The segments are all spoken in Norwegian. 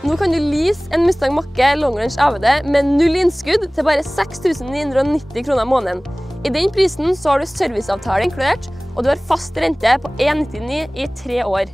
Nå kan du lease en Mustang Makke Long Range AVD med null innskudd til bare 6990 kroner i måneden. I den prisen så har du serviceavtale inkludert, og du har fast rente på 1,99 i tre år.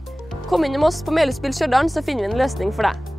Kom inn med oss på Melhusbil Stjørdal, så finner vi en løsning for deg.